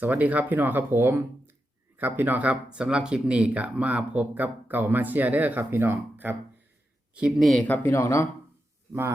สวัสดีครับพี่น้องครับผม ครับพี่น้องครับสำหรับคลิปนี้ก็มาพบกับเก่ามาเชียร์เด้อครับพี่น้องครับ คลิปนี้ครับพี่น้องเนาะมา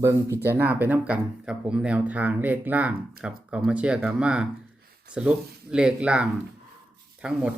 เบิงพิจารณาไปน้กันครับผมแนวทางเลขล่างครับเก่ามาเชียร์กับมาสรุปเลขล่างทั้งหมด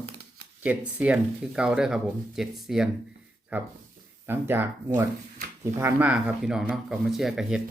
เจ็ดเซียนคือเก่าเด้อครับผมเจ็ดเซียนครับ หลังจากงวดที่ผ่านมาครับพี่น้องเนาะเก่ามาเชียร์กับเฮ็ด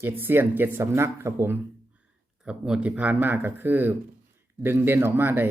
เจ็ดเซียนเจ็ดสำนักครับผม ครับงวดที่ผ่านมาก็คือ ดึงเด่นออกมาได้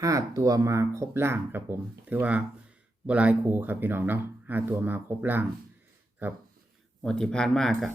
ห้าตัวมาครบล่างครับผม ถือว่าบลายคูครับพี่น้องเนาะห้าตัวมาครบล่างครับงวดที่ผ่านมาก็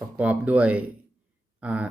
ประกอบด้วยอ่า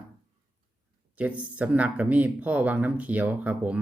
เจ็ดสำนักก็มีพ่อวังน้ำเขียวครับผม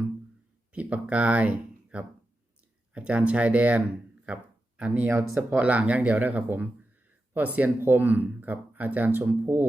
พี่ปากกายครับ อาจารย์ชายแดนครับ อันนี้เอาเฉพาะล่างอย่างเดียวได้ครับผมพ่อเซียนพรมครับอาจารย์ชมพู่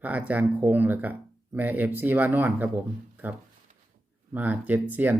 พระอาจารย์คงแล้วก็แม่เอฟซีว่านอนครับผมครับ มาเจ็ดเซียน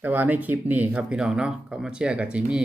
แต่ว่าในคลิปนี้ครับพี่น้องเนาะเขามาเชียร์กับจิมี่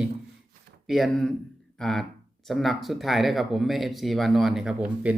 เปลี่ยนอ่าสำนักสุดท้ายได้ครับผมแม่เอฟซีวานอนนี่ครับผมเป็น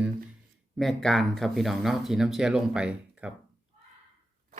แม่การครับพี่น้องเนาะที่น้ำเชียร์ลงไปครับ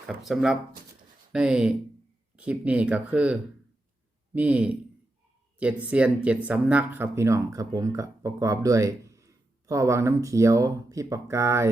ครับสำหรับในคลิปนี้ก็คือมีเจ็ดเซียนเจ็ดสำนักครับพี่น้องครับผมก็ประกอบด้วย พ่อวังน้ำเขียว พี่ปากกาย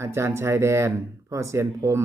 อาจารย์ชายแดน พ่อเซียนพรม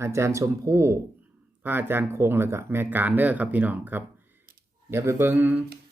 อาจารย์ชมพู่พระอาจารย์คงแล้วก็แม่การเด้อครับพี่น้องครับ เดี๋ยวไปเบิ้ง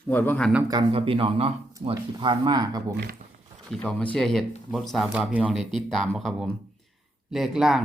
งวดวังหันน้ำกันครับพี่น้องเนาะงวดที่ผ่านมาครับผมที่เขามาเชื่อเห็ดบทสาบว่าพี่น้องได้ติดตามบ่ครับผม เลขล่าง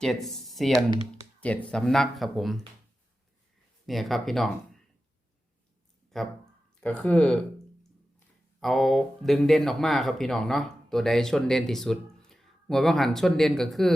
เจ็ดเซียนเจ็ดสำนักครับผม เนี่ยครับพี่น้อง ครับ ก็คือ เอาดึงเด่นออกมาครับพี่น้องเนาะตัวใดชนเด่นที่สุดงวดบางหันชนเด่นก็คือ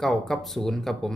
เก้ากับศูนย์ครับผม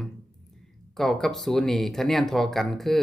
เก้ากับศูนย์นี่คะแนนทอกันคือ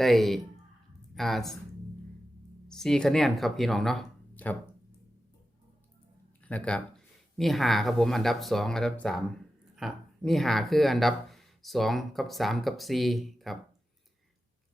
ได้อ่าสี่คะแนนครับพี่น้องเนาะครับแล้วก็มีหาครับผมอันดับสองอันดับสามอะมีหาคืออันดับสองกับสามกับสี่ครับ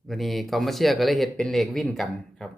วันนี้เขามาเชื่อก็เลยเห็ดเป็นเลขวิ่นกันครับ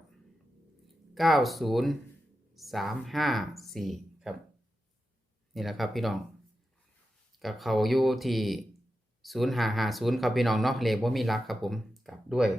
เก้าศูนย์สามห้าสี่ครับ นี่แหละครับพี่น้องกับเขาอยู่ที่ศูนย์หาหาศูนย์ครับพี่น้องเนาะเลขว่ามีรักครับผมกลับด้วย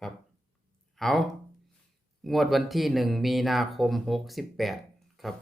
ครับเอางวดวันที่หนึ่งมีนาคมหกสิบแปดครับ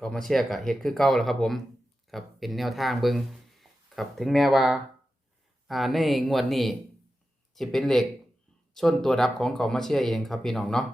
ก็มาเชื่อกับเฮ็ดคือเก้าแล้วครับผมครับเป็นแนวทางเบิงครับถึงแม้ว่าอ่าในงวดนี้จะเป็นเหลขชนตัวดับของเขามาเชื่อเองครับพี่น้องเนาะ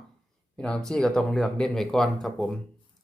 พี่น้องซี่ก็ต้องเลือกเด่นไว้ก่อนครับผม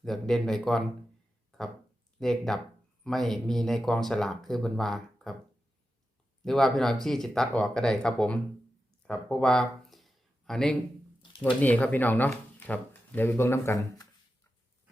เลือกเด่นไว้ก่อนครับ เลขดับไม่มีในกองฉลากคือเพิ่นวาครับ หรือว่าพี่น้องซี่จิตตัดออกก็ได้ครับผมครับเพราะว่าอันนี้งวดนี้ครับพี่น้องเนาะครับเดี๋ยวไปเบิ่งน้กัน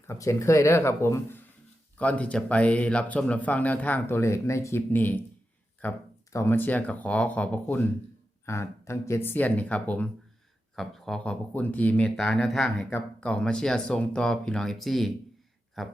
ครับเช่นเคยเด้อครับผมก่อนที่จะไปรับชมรับฟังแนวทางตัวเลขในคลิปนี้ครับก็มาเชียร์กับขอขอบพระคุณอ่าทั้งเจ็ดเซียนนี่ครับผม ครับขอขอบพระคุณที่เมตตาแนวทางให้กับเก่ามาเชียร์ทรงต่อพี่น้องเอฟซีครับ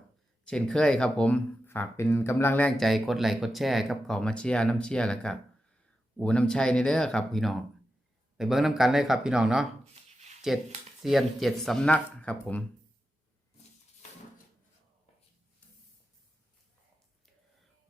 เช่นเคยครับผมฝากเป็นกำลังแรงใจกดไลค์กดแชร์ครับเก่ามาเชียร์น้ำเชียร์แล้วก็อูน้ำชัยในเด้อครับพี่น้อง ไปเบิ้งน้ำกันเลยครับพี่น้องเนาะเจ็ดเซียนเจ็ดสำนักครับผม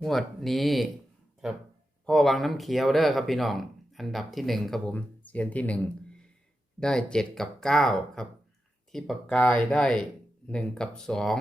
งวดนี้ครับพ่อวังน้ำเขียวเด้อครับพี่น้อง อันดับที่หนึ่งครับผมเซียนที่หนึ่ง ได้เจ็ดกับเก้าครับ ที่ปากกายได้หนึ่งกับสอง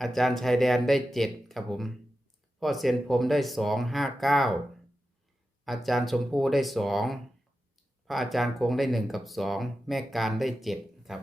อาจารย์ชายแดนได้เจ็ดครับผม พ่อเซียนพรมได้สองห้าเก้าอาจารย์ชมพู่ได้สองพระอาจารย์คงได้หนึ่งกับสองแม่การได้เจ็ดครับ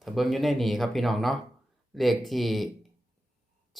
ถ้าเบิ้งอยู่ในนี่ครับพี่น้องเนาะเลขที่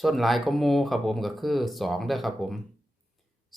ชนหลายก็มูครับผมก็คือสองเด้อครับผม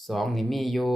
สองนี่มีอยู่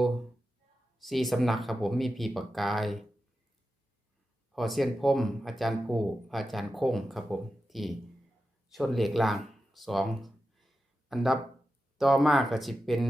สี่สำนักครับผมมีพีปากกาย พอเซียนพมอาจารย์ผู้อาจารย์คงครับผมที่ชนเหล็กลางสองอันดับต่อมาก็จะเป็น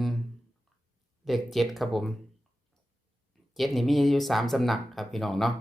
เลขเจ็ดครับผมเจ็ดนี่มีอยู่สามสำนักครับพี่น้องเนาะ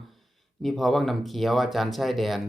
มีพอว่างนำเขียวอาจารย์ชายแดน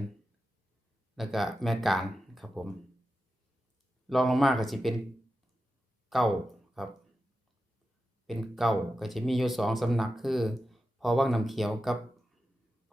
แล้วก็แม่การครับผมรองลงมาก็จะเป็นเก้าครับ เป็นเก่าก็จะมีอยู่สองสำนักคือพอว่างนำเขียวกับ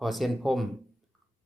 อเส้นพม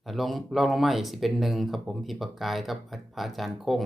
อ่าลงลองลงมาอีกสิเป็นหนึ่งครับผมที่ประกายกับพระอาจารย์คง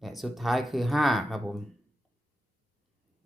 และสุดท้ายคือห้าครับผม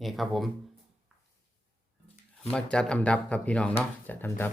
นี่ครับผม มาจัดอันดับครับพี่น้องเนาะจัดอันดับ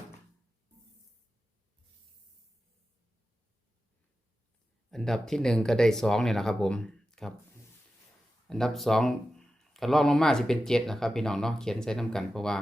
อันดับที่หนึ่งก็ได้สองเนี่ยแหละครับผมครับอันดับสองก็ลองลงมาสิเป็นเจ็ดนะครับพี่น้องเนาะเขียนใส่น้ำกันเพราะว่า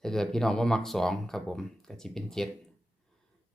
ถ้าเกิดพี่น้องว่ามักสองครับผมก็จะเป็นเจ็ด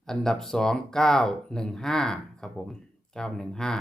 อันดับสองเก้าหนึ่งห้าครับผมเก้าหนึ่งห้า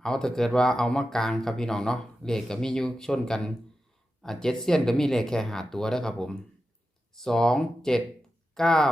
เอาถ้าเกิดว่าเอามากลางครับพี่น้องเนาะเลขก็มีอยู่ชนกันอ่าเจ็ดเสี้ยนก็มีเลขแค่หาตัวเด้อครับผมสองเจ็ดเก้า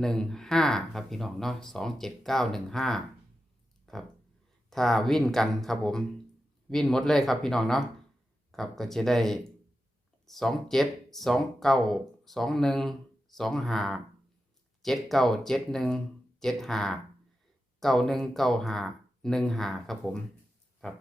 หนึ่งห้าครับพี่น้องเนาะสองเจ็ดเก้าหนึ่งห้าครับ ถ้าวิ่นกันครับผมวิ่นหมดเลยครับพี่น้องเนาะครับก็จะได้สองเจ็ดสองเก้าสองหนึ่งสองห้า เจ็ดเก้าเจ็ดหนึ่งเจ็ดหาเก้าหนึ่งเก้าหาหนึ่งหาครับผมครับ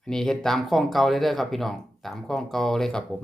อันนี้เฮ็ดตามข้องเก่าเลยเด้อครับพี่น้องตามข้องเก่าเลยครับผม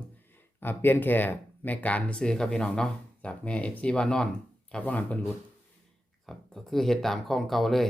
เปลี่ยนแค่แม่การที่ซื้อครับพี่น้องเนาะจากแม่เอฟซีว่านอนครับว่างันเพิ่นหลุดครับก็คือเฮ็ดตามข้องเก่าเลย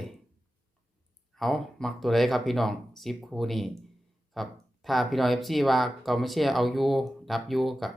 เอามักตัวใดครับพี่น้องซิปคูนี่ครับถ้าพี่น้องเอฟซีว่าเก่าไม่เชื่อเอาอยู่ดับอยู่กับ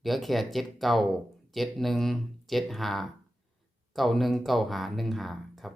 เหลือแค่เจ็ดเก้า เจ็ดหนึ่งเจ็ดหาเก้าหนึ่งเก้าหาหนึ่งหาครับ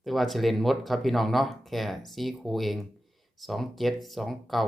หรือว่าเฉลนมดครับพี่น้องเนาะแค่ซีคูเองสองเจ็ดสองเก้า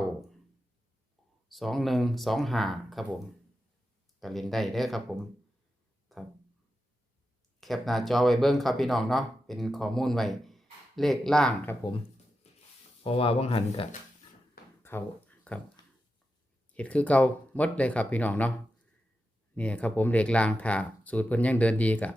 สองหนึ่งสองหาครับผมก็เล่นได้เด้อครับผมครับแคปหน้าจอไว้เบิ้งครับพี่น้องเนาะเป็นข้อมูลไว้เลขล่างครับผม เพราะว่าว่างหันกับเขาครับเห็ดคือเกาหมดเลยครับพี่น้องเนาะ นี่ครับผมเลขล่างถาสูตรเพิ่นยังเดินดีกะ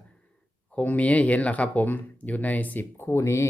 คงมีให้เห็นแหละครับผมอยู่ในสิบคู่นี้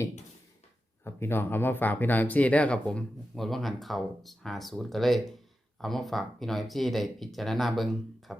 ครับพี่น้องเอามาฝากพี่น้องเอฟซีได้ครับผมหมดว่างหันเข่าหาสูตรก็เลย เอามาฝากพี่น้องเอฟซีได้พิจารณาเบิ่งครับ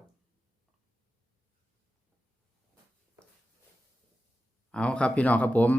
เอาครับพี่น้องครับผม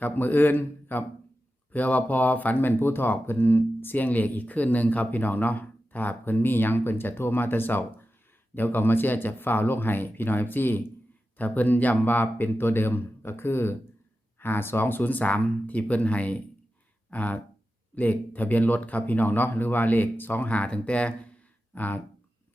ครับมืออื่นครับเพื่อว่าพอฝันเป็นผู้ถอกเพิ่นเสี่ยงเหล็กอีกคืนหนึ่งครับพี่น้องเนาะถ้าเพิ่นมียังเพิ่นจะโทรมาแต่เช้า เดี๋ยวก็มาเชื่อจะฝ่าวโลกให้พี่น้องเอฟซีถ้าเพิ่นย้ำว่าเป็นตัวเดิมก็คือหาสองศูนย์สามที่เพิ่นให้อ่าเลขทะเบียนรถครับพี่น้องเนาะหรือว่าเลขสองหาตั้งแต่อ่า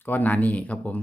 ก้อนหนานี้ครับผม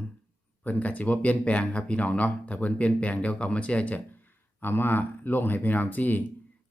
เพิ่นก็สิบ่เปลี่ยนแปลงครับพี่น้องเนาะถ้าเพิ่นเปลี่ยนแปลงเดี๋ยวก็มาเชื่อจะเอามาลงให้พี่น้องที่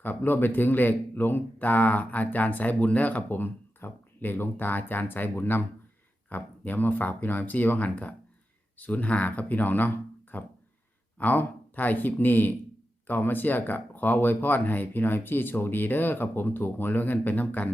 ครับรวมไปถึงเลขหลวงตาอาจารย์สายบุญเด้อครับผมครับเลขหลวงตาอาจารย์สายบุญนำ ครับเดี๋ยวมาฝากพี่น้องซี่ว่างหันกับศูนย์หาครับพี่น้องเนาะครับ เอาถ่ายคลิปนี้ก็มาเชื่อกับขออวยพรให้พี่น้องที่โชคดีเด้อครับผมถูกหวยเรื่องเงินเป็นน้ำกัน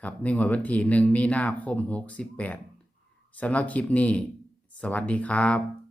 ครับในงวดวันที่หนึ่งมีนาคมหกสิบแปดสำหรับคลิปนี้ สวัสดีครับ